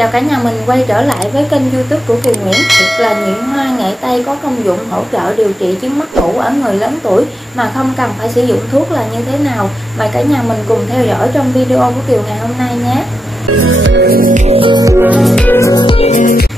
chào cả nhà, mình quay trở lại với kênh youtube của Kiều Nguyễn Thiệt là những hoa nghệ tây có công dụng hỗ trợ điều trị chứng mất ngủ ở người lớn tuổi Mà không cần phải sử dụng thuốc là như thế nào. Mời cả nhà mình cùng theo dõi trong video của Kiều ngày hôm nay nhé.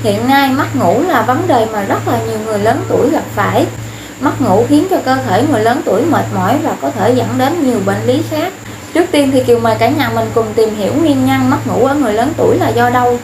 Hiện nay mất ngủ là vấn đề mà rất là nhiều người lớn tuổi gặp phải. Mất ngủ khiến cho cơ thể người lớn tuổi mệt mỏi và có thể dẫn đến nhiều bệnh lý khác. Trước tiên thì Kiều mời cả nhà mình cùng tìm hiểu nguyên nhân mất ngủ ở người lớn tuổi là do đâu.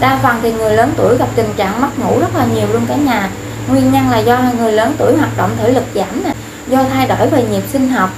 Đa phần thì người lớn tuổi gặp tình trạng mất ngủ rất là nhiều luôn cả nhà. Nguyên nhân là do người lớn tuổi hoạt động thể lực giảm nè, do thay đổi về nhịp sinh học.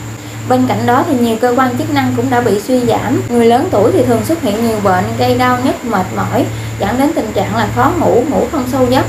Bên cạnh đó thì nhiều cơ quan chức năng cũng đã bị suy giảm. Người lớn tuổi thì thường xuất hiện nhiều bệnh gây đau nhức, mệt mỏi, dẫn đến tình trạng là khó ngủ, ngủ không sâu giấc.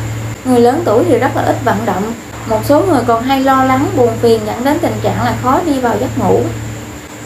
Người lớn tuổi thì rất là ít vận động. Một số người còn hay lo lắng, buồn phiền dẫn đến tình trạng là khó đi vào giấc ngủ.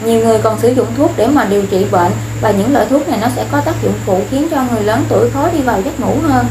Nhiều người còn sử dụng thuốc để mà điều trị bệnh và những loại thuốc này nó sẽ có tác dụng phụ khiến cho người lớn tuổi khó đi vào giấc ngủ hơn.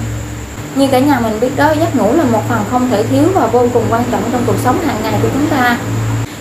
Như cả nhà mình biết đó, giấc ngủ là một phần không thể thiếu và vô cùng quan trọng trong cuộc sống hàng ngày của chúng ta.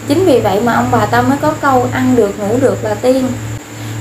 Chính vì vậy mà ông bà ta mới có câu ăn được ngủ được là tiên.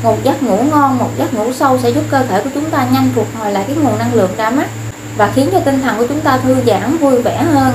Một giấc ngủ ngon, một giấc ngủ sâu sẽ giúp cơ thể của chúng ta nhanh phục hồi lại cái nguồn năng lượng đã mất và khiến cho tinh thần của chúng ta thư giãn, vui vẻ hơn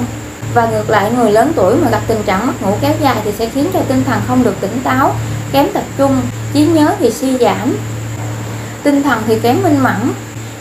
và ngược lại, người lớn tuổi mà gặp tình trạng mất ngủ kéo dài thì sẽ khiến cho tinh thần không được tỉnh táo, kém tập trung, trí nhớ thì suy giảm. Tinh thần thì kém minh mẫn,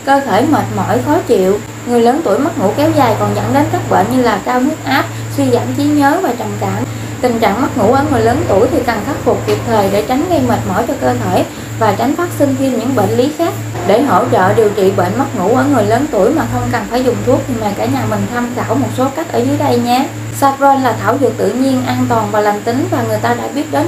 cơ thể mệt mỏi, khó chịu. Người lớn tuổi mất ngủ kéo dài còn dẫn đến các bệnh như là cao huyết áp, suy giảm trí nhớ và trầm cảm. Tình trạng mất ngủ ở người lớn tuổi thì cần khắc phục kịp thời để tránh gây mệt mỏi cho cơ thể và tránh phát sinh thêm những bệnh lý khác để hỗ trợ điều trị bệnh mất ngủ ở người lớn tuổi mà không cần phải dùng thuốc thì mời cả nhà mình tham khảo một số cách ở dưới đây nhé. Saffron là thảo dược tự nhiên, an toàn và lành tính và người ta đã biết đến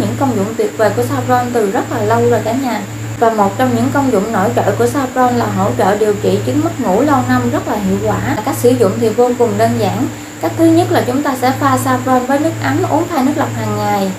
những công dụng tuyệt vời của saffron từ rất là lâu rồi cả nhà. Và một trong những công dụng nổi trội của saffron là hỗ trợ điều trị chứng mất ngủ lâu năm rất là hiệu quả. Cách sử dụng thì vô cùng đơn giản. Cách thứ nhất là chúng ta sẽ pha saffron với nước ấm uống thay nước lọc hàng ngày.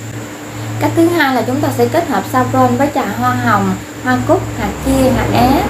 Cách thứ hai là chúng ta sẽ kết hợp saffron với trà hoa hồng, hoa cúc, hạt chia, hạt é.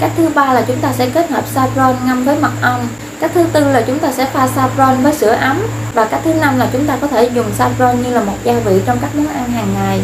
Cách thứ ba là chúng ta sẽ kết hợp saffron ngâm với mật ong. Cách thứ tư là chúng ta sẽ pha saffron với sữa ấm. Và cách thứ năm là chúng ta có thể dùng saffron như là một gia vị trong các món ăn hàng ngày.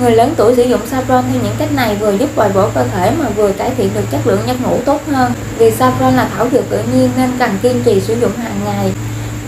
Người lớn tuổi sử dụng saffron theo những cách này vừa giúp bồi bổ cơ thể mà vừa cải thiện được chất lượng giấc ngủ tốt hơn. Vì saffron là thảo dược tự nhiên nên cần kiên trì sử dụng hàng ngày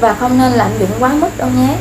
và không nên lạm dụng quá mức đâu nhé.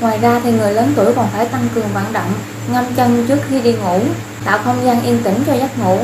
Ngoài ra thì người lớn tuổi còn phải tăng cường vận động, ngâm chân trước khi đi ngủ, tạo không gian yên tĩnh cho giấc ngủ,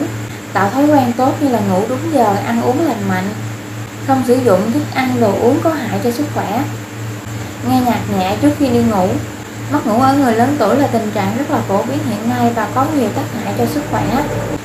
tạo thói quen tốt như là ngủ đúng giờ, ăn uống lành mạnh, không sử dụng thức ăn đồ uống có hại cho sức khỏe, nghe nhạc nhẹ trước khi đi ngủ. Mất ngủ ở người lớn tuổi là tình trạng rất là phổ biến hiện nay và có nhiều tác hại cho sức khỏe.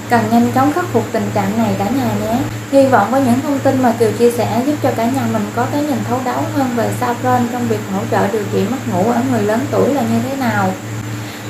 Cần nhanh chóng khắc phục tình trạng này cả nhà nhé. Hy vọng với những thông tin mà Kiều chia sẻ giúp cho cả nhà mình có cái nhìn thấu đáo hơn về saffron trong việc hỗ trợ điều trị mất ngủ ở người lớn tuổi là như thế nào.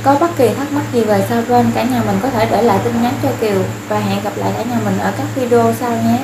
Có bất kỳ thắc mắc gì về saffron cả nhà mình có thể để lại tin nhắn cho Kiều và hẹn gặp lại cả nhà mình ở các video sau nhé.